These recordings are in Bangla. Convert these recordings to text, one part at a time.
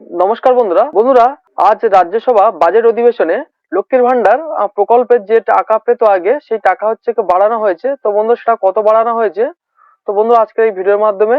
নমস্কার বন্ধুরা। বন্ধুরা, আজ রাজ্যসভা বাজেট অধিবেশনে লক্ষ্মীর ভান্ডার প্রকল্পের যে টাকা পেত আগে, সেই টাকা হচ্ছে বাড়ানো হয়েছে। তো বন্ধু সেটা কত বাড়ানো হয়েছে? তো বন্ধু আজকে এই ভিডিওর মাধ্যমে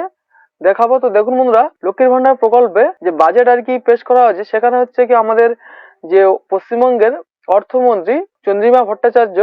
দেখাবো। তো দেখুন বন্ধুরা, লক্ষ্মীর ভান্ডার প্রকল্পে যে বাজেট আর কি পেশ করা হয়েছে, সেখানে হচ্ছে কি আমাদের যে পশ্চিমবঙ্গের অর্থমন্ত্রী চন্দ্রিমা ভট্টাচার্য,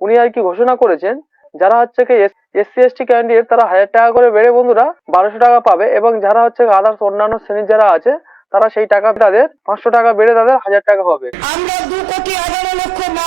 উনি আর কি ঘোষণা করেছেন, যারা হচ্ছে কি এসসি, এসটি ক্যান্ডিডেট তারা হাজার টাকা করে বেড়ে বন্ধুরা বারোশো টাকা পাবে, এবং যারা হচ্ছে আদার্স অন্যান্য শ্রেণির যারা আছে তারা সেই টাকা তাদের পাঁচশো টাকা বেড়ে তাদের হাজার টাকা হবে। আমরা দু কোটি লক্ষ মা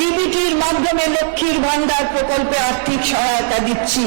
ডিবিটির মাধ্যমে লক্ষ্মীর ভান্ডার প্রকল্পে আর্থিক সহায়তা দিচ্ছি।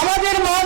আমাদের মা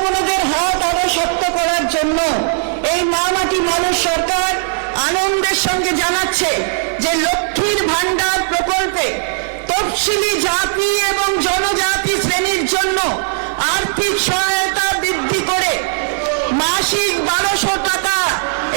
হাত আরও শক্ত করার জন্য এই মা মাটি মানুষ সরকার আনন্দের সঙ্গে জানাচ্ছে যে লক্ষ্মীর ভান্ডার প্রকল্পে তফসিলি জাতি এবং জনজাতি শ্রেণির জন্য আর্থিক সহায়তা বৃদ্ধি করে মাসিক বারোশো টাকা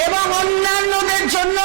এবং অন্যান্যদের জন্য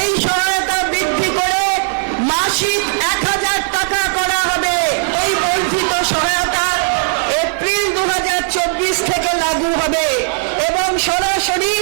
এই সহায়তা বৃদ্ধি করে মাসিক এক হাজার টাকা করা হবে। এই বর্ধিত সহায়তা এপ্রিল দু হাজার চব্বিশ থেকে লাগু হবে এবং সরাসরি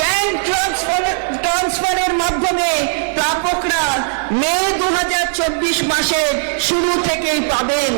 ব্যাংক ট্রান্সফার, ট্রান্সফারের মাধ্যমে প্রাপকরা মে দু হাজার চব্বিশ মাসের শুরু থেকেই পাবেন।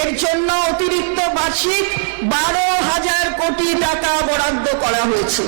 এর জন্য অতিরিক্ত বার্ষিক বারো হাজার কোটি টাকা বরাদ্দ করা হয়েছে।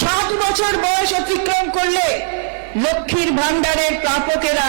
সাত বছর বয়স অতিক্রম করলে লক্ষ্মীর ভান্ডারের প্রাপকেরা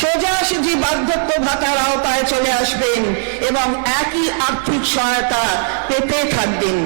সোজাসুজি বার্ধক্য ভাতার আওতায় চলে আসবেন এবং একই আর্থিক সহায়তা পেতে থাকবেন।